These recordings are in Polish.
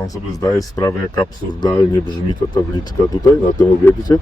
pan sobie zdaje sprawę, jak absurdalnie brzmi ta tabliczka tutaj, na tym obiekcie?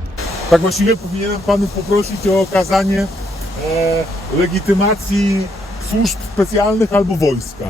Tak właściwie powinienem panów poprosić o okazanie e, legitymacji służb specjalnych albo wojska.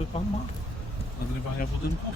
Hobby pan ma? Nagrywania budynków?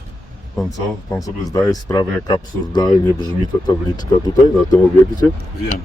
Pan co? Pan sobie zdaje sprawę, jak absurdalnie brzmi ta tabliczka tutaj, na tym obiekcie? Wiem,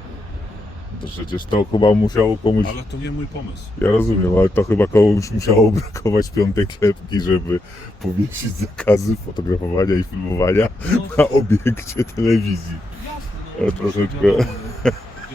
przecież to chyba musiało komuś... ale to nie mój pomysł. Ja rozumiem, ale to chyba komuś musiało brakować piątej klepki, żeby powiesić zakazy fotografowania i filmowania No. na obiekcie telewizji. Jasne, no, Ale troszeczkę- wiadomo, no,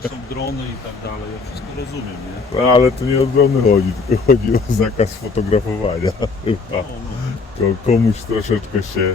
są drony i tak dalej, ja wszystko rozumiem, nie? No ale to nie o drony chodzi, tylko chodzi o zakaz fotografowania. Chyba. No, no. To komuś troszeczkę się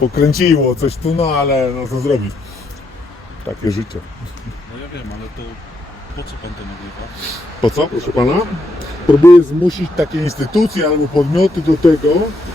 pokręciło coś tu, no ale no co zrobić? Takie życie. no ja wiem, ale to po co pan to nagrywa? Po co, proszę pana? Próbuję zmusić takie instytucje albo podmioty do tego,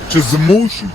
czy zmusić,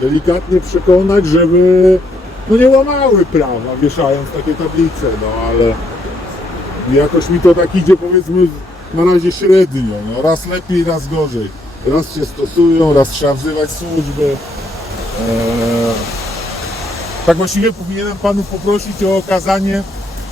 delikatnie przekonać, żeby no nie łamały prawa, wieszając takie tablice, no ale jakoś mi to tak idzie powiedzmy na razie średnio, no raz lepiej, raz gorzej. Raz się stosują, raz trzeba wzywać służby. Eee, tak właściwie powinienem panów poprosić o okazanie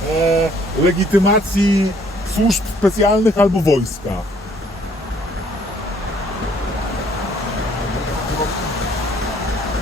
e, legitymacji służb specjalnych albo wojska.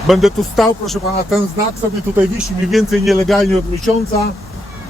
Będę tu stał, proszę pana, ten znak sobie tutaj wisi mniej więcej nielegalnie od miesiąca.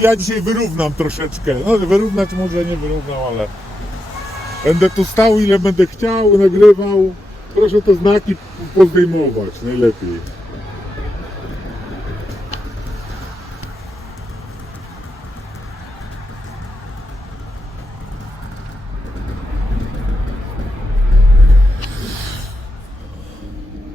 Ja dzisiaj wyrównam troszeczkę. No wyrównać może nie wyrównam, ale będę tu stał ile będę chciał, nagrywał. Proszę te znaki pozdejmować najlepiej.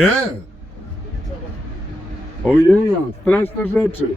Nie! Ojeja, straszne rzeczy.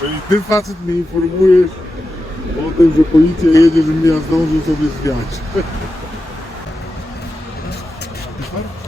Czyli ty facet mnie informujesz o tym, że policja jedzie, żebym ja zdążył sobie zwiać.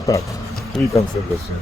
Tak, witam serdecznie.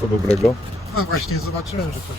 Co dobrego? A właśnie zobaczyłem, że ktoś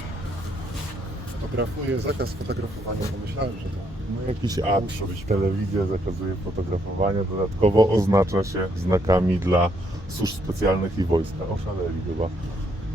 fotografuje, zakaz fotografowania, pomyślałem, że to No jakiś akt, telewizja zakazuje fotografowania, dodatkowo oznacza się znakami dla służb specjalnych i wojska. Oszaleli chyba.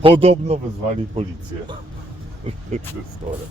Podobno wezwali policję. Historia.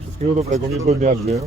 Wszystkiego dobrego, miłego dnia, żyję.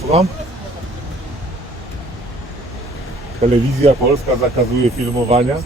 Słucham? Telewizja polska zakazuje filmowania.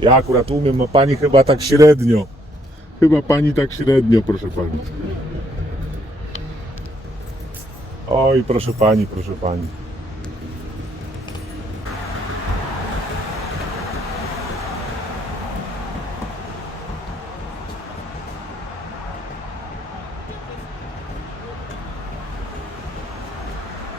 Ja akurat umiem, a pani chyba tak średnio. Chyba pani tak średnio, proszę pani. Oj, proszę pani, proszę pani.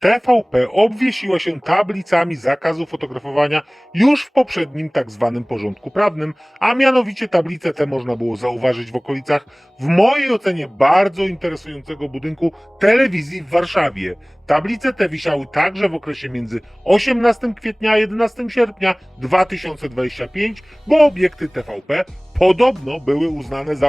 TVP obwiesiła się tablicami zakazu fotografowania już w poprzednim tak zwanym porządku prawnym, a mianowicie tablice te można było zauważyć w okolicach w mojej ocenie bardzo interesującego budynku telewizji w Warszawie. Tablice te wisiały także w okresie między 18 kwietnia a 11 sierpnia 2025, bo obiekty TVP podobno były uznane za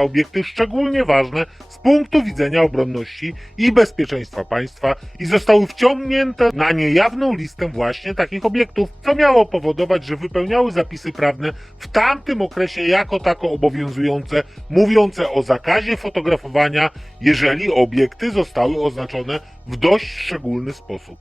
obiekty szczególnie ważne z punktu widzenia obronności i bezpieczeństwa państwa i zostały wciągnięte na niejawną listę właśnie takich obiektów, co miało powodować, że wypełniały zapisy prawne w tamtym okresie jako tako obowiązujące, mówiące o zakazie fotografowania, jeżeli obiekty zostały oznaczone w dość szczególny sposób.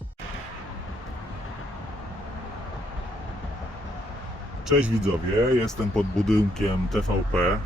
Cześć widzowie, jestem pod budynkiem TVP,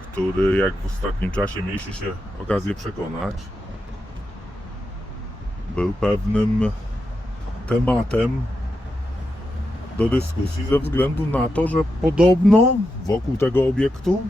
który jak w ostatnim czasie mieliście się okazję przekonać, był pewnym tematem do dyskusji ze względu na to, że podobno wokół tego obiektu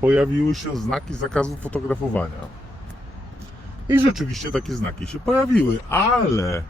pojawiły się znaki zakazu fotografowania. I rzeczywiście takie znaki się pojawiły, ale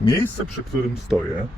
miejsce, przy którym stoję,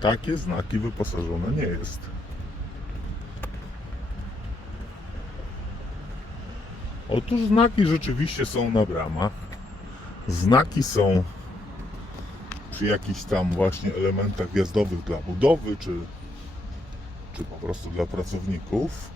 takie znaki wyposażone nie jest. Otóż znaki rzeczywiście są na bramach. Znaki są przy jakichś tam właśnie elementach wjazdowych dla budowy, czy, czy po prostu dla pracowników.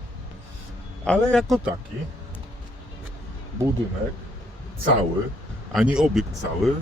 Ale jako taki budynek cały, ani obiekt cały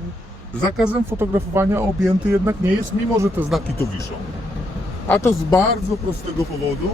zakazem fotografowania objęty jednak nie jest, mimo że te znaki tu wiszą. A to z bardzo prostego powodu.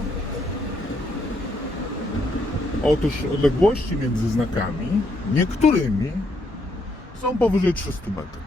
Otóż odległości między znakami, niektórymi, są powyżej 300 metrów.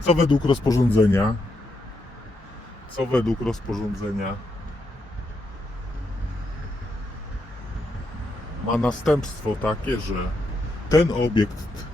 Co według rozporządzenia, co według rozporządzenia ma następstwo takie, że ten obiekt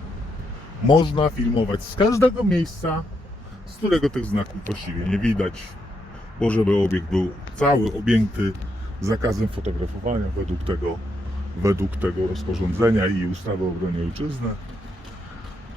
można filmować z każdego miejsca, z którego tych znaków właściwie nie widać. Bo żeby obiekt był cały objęty zakazem fotografowania według tego, według tego rozporządzenia i ustawy o obronie ojczyzny,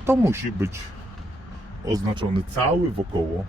to musi być oznaczony cały wokoło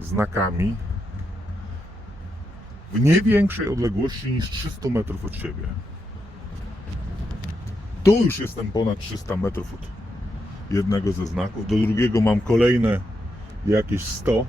znakami w nie większej odległości niż 300 metrów od siebie. Tu już jestem ponad 300 metrów od jednego ze znaków. Do drugiego mam kolejne jakieś 100.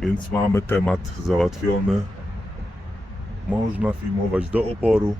Więc mamy temat załatwiony. Można filmować do oporu.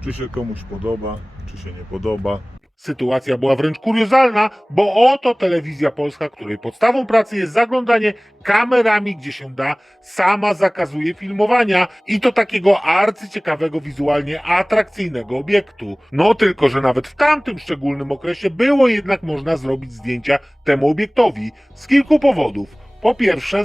Czy się komuś podoba, czy się nie podoba. Sytuacja była wręcz kuriozalna, bo oto telewizja polska, której podstawą pracy jest zaglądanie kamerami, gdzie się da, sama zakazuje filmowania i to takiego arcyciekawego, wizualnie atrakcyjnego obiektu. No tylko, że nawet w tamtym szczególnym okresie było jednak można zrobić zdjęcia temu obiektowi z kilku powodów. Po pierwsze,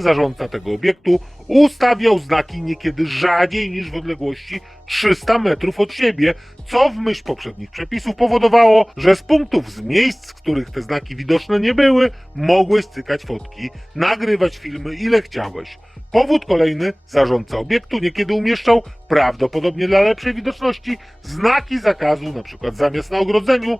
zarządca tego obiektu ustawiał znaki niekiedy rzadziej niż w odległości 300 metrów od siebie, co w myśl poprzednich przepisów powodowało, że z punktów z miejsc, z których te znaki widoczne nie były, mogłeś cykać fotki, nagrywać filmy ile chciałeś. Powód kolejny, zarządca obiektu niekiedy umieszczał, prawdopodobnie dla lepszej widoczności, znaki zakazu, przykład zamiast na ogrodzeniu,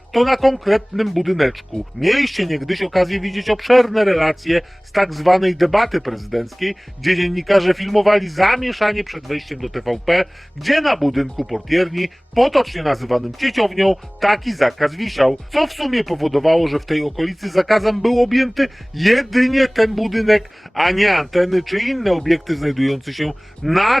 to na konkretnym budyneczku. Mieliście niegdyś okazję widzieć obszerne relacje z tak zwanej debaty prezydenckiej, gdzie dziennikarze filmowali zamieszanie przed wejściem do TVP, gdzie na budynku portierni, potocznie nazywanym cieciownią, taki zakaz wisiał, co w sumie powodowało, że w tej okolicy zakazem był objęty jedynie ten budynek, a nie anteny czy inne obiekty znajdujące się na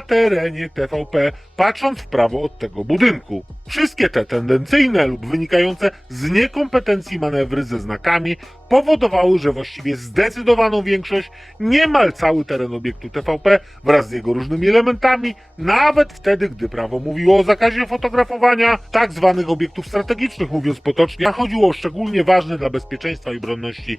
terenie TVP. Patrząc w prawo od tego budynku. Wszystkie te tendencyjne lub wynikające z niekompetencji manewry ze znakami powodowały, że właściwie zdecydowaną większość, niemal cały teren obiektu TVP wraz z jego różnymi elementami, nawet wtedy, gdy prawo mówiło o zakazie fotografowania tak zwanych obiektów strategicznych, mówiąc potocznie, a chodziło o szczególnie ważne dla bezpieczeństwa i obronności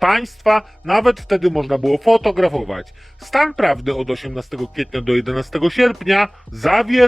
państwa, nawet wtedy można było fotografować. Stan prawdy od 18 kwietnia do 11 sierpnia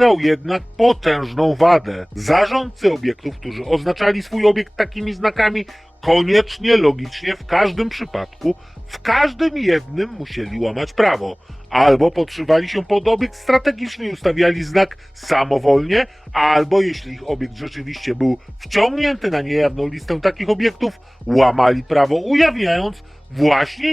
zawierał jednak potężną wadę. Zarządcy obiektów, którzy oznaczali swój obiekt takimi znakami, koniecznie, logicznie, w każdym przypadku, w każdym jednym musieli łamać prawo. Albo podszywali się pod obiekt strategiczny i ustawiali znak samowolnie, albo jeśli ich obiekt rzeczywiście był wciągnięty na niejawną listę takich obiektów, łamali prawo, ujawniając właśnie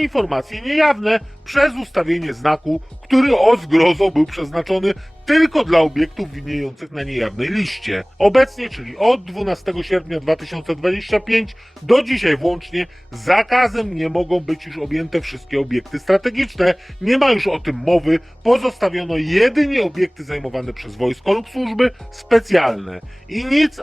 informacje niejawne przez ustawienie znaku, który o zgrozo był przeznaczony tylko dla obiektów widniejących na niejawnej liście. Obecnie, czyli od 12 sierpnia 2025 do dzisiaj włącznie, zakazem nie mogą być już objęte wszystkie obiekty strategiczne. Nie ma już o tym mowy, pozostawiono jedynie obiekty zajmowane przez wojsko lub służby specjalne. I nic,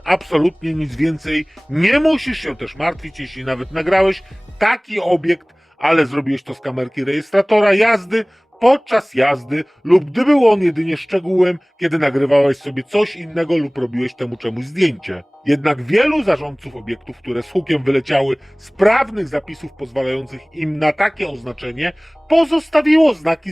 absolutnie nic więcej. Nie musisz się też martwić, jeśli nawet nagrałeś taki obiekt, ale zrobiłeś to z kamerki rejestratora jazdy, podczas jazdy lub gdy był on jedynie szczegółem, kiedy nagrywałeś sobie coś innego lub robiłeś temu czemuś zdjęcie. Jednak wielu zarządców obiektów, które z hukiem wyleciały z prawnych zapisów pozwalających im na takie oznaczenie, pozostawiło znaki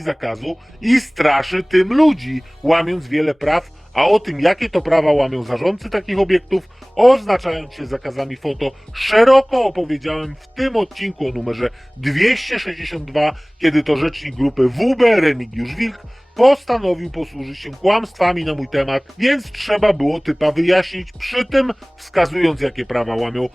zakazu i straszy tym ludzi, łamiąc wiele praw, a o tym, jakie to prawa łamią zarządcy takich obiektów, oznaczając się zakazami foto, szeroko opowiedziałem w tym odcinku o numerze 262, kiedy to rzecznik grupy WB Remigiusz Wilk postanowił posłużyć się kłamstwami na mój temat, więc trzeba było typa wyjaśnić, przy tym wskazując jakie prawa łamią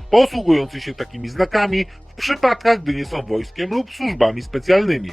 posługujący się takimi znakami w przypadkach, gdy nie są wojskiem lub służbami specjalnymi.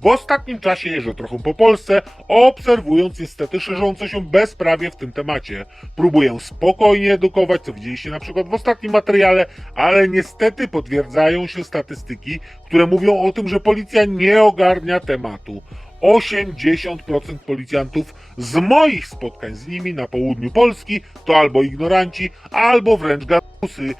W ostatnim czasie jeżdżę trochę po Polsce, obserwując niestety szerzące się bezprawie w tym temacie. Próbuję spokojnie edukować, co widzieliście na przykład w ostatnim materiale, ale niestety potwierdzają się statystyki, które mówią o tym, że policja nie ogarnia tematu. 80% policjantów z moich spotkań z nimi na południu Polski to albo ignoranci, albo wręcz gatusy.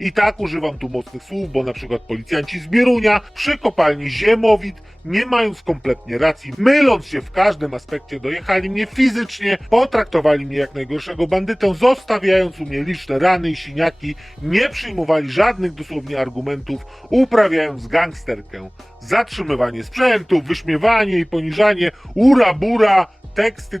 I tak używam tu mocnych słów, bo na przykład policjanci z Bierunia przy kopalni Ziemowit, nie mając kompletnie racji, myląc się w każdym aspekcie, dojechali mnie fizycznie, potraktowali mnie jak najgorszego bandytę, zostawiając u mnie liczne rany i siniaki, nie przyjmowali żadnych dosłownie argumentów, uprawiając gangsterkę. Zatrzymywanie sprzętu, wyśmiewanie i poniżanie, ura bura, teksty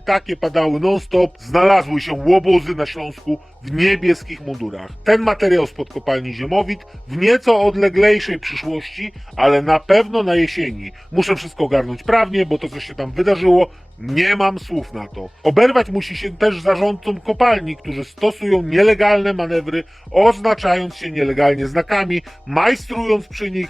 takie padały non-stop, znalazły się łobozy na Śląsku w niebieskich mundurach. Ten materiał spod kopalni Ziemowit w nieco odleglejszej przyszłości, ale na pewno na jesieni. Muszę wszystko ogarnąć prawnie, bo to co się tam wydarzyło, nie mam słów na to. Oberwać musi się też zarządcom kopalni, którzy stosują nielegalne manewry, oznaczając się nielegalnie znakami, majstrując przy nich,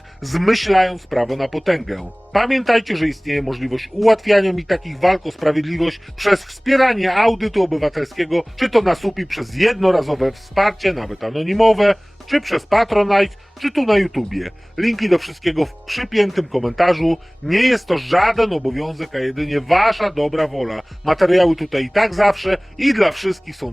zmyślając prawo na potęgę. Pamiętajcie, że istnieje możliwość ułatwiania mi takich walk o sprawiedliwość przez wspieranie audytu obywatelskiego, czy to na SUPI przez jednorazowe wsparcie, nawet anonimowe, czy przez Patronite, czy tu na YouTubie. Linki do wszystkiego w przypiętym komentarzu. Nie jest to żaden obowiązek, a jedynie wasza dobra wola. Materiały tutaj i tak zawsze i dla wszystkich są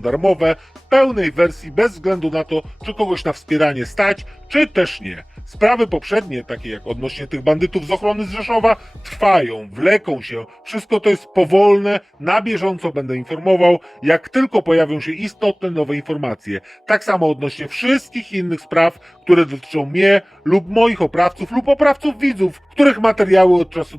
darmowe, w pełnej wersji, bez względu na to, czy kogoś na wspieranie stać, czy też nie. Sprawy poprzednie, takie jak odnośnie tych bandytów z ochrony z Rzeszowa, trwają, wleką się. Wszystko to jest powolne, na bieżąco będę informował, jak tylko pojawią się istotne nowe informacje. Tak samo odnośnie wszystkich innych spraw, które dotyczą mnie lub moich oprawców lub oprawców widzów, których materiały od czasu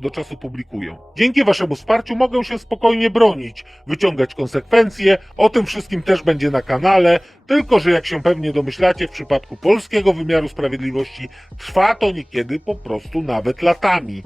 do czasu publikują. Dzięki waszemu wsparciu mogę się spokojnie bronić, wyciągać konsekwencje, o tym wszystkim też będzie na kanale, tylko że jak się pewnie domyślacie, w przypadku polskiego wymiaru sprawiedliwości trwa to niekiedy po prostu nawet latami.